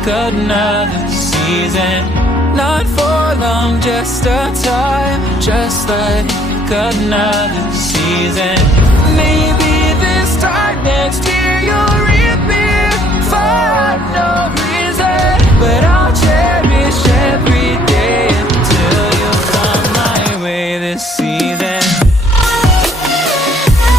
Like another season. Not for long, just a time, just like another season. Maybe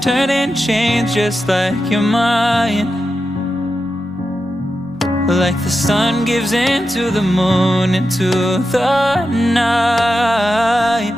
turn and change just like your mind. Like the sun gives into the moon, into the night.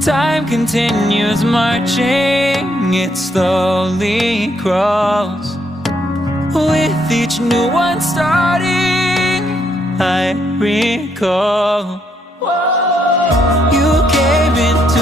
Time continues marching, it slowly crawls. With each new one starting, I recall. You came into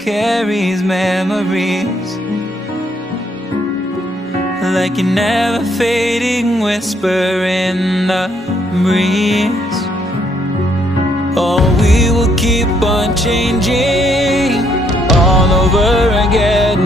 Carries memories. Like a never fading whisper in the breeze. Oh, we will keep on changing all over again.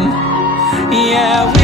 Yeah,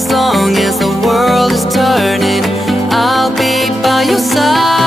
as long as the world is turning, I'll be by your side.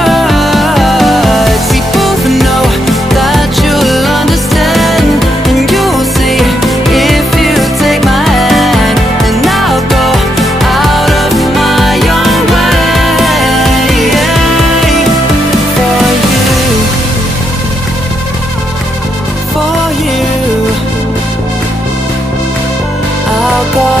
心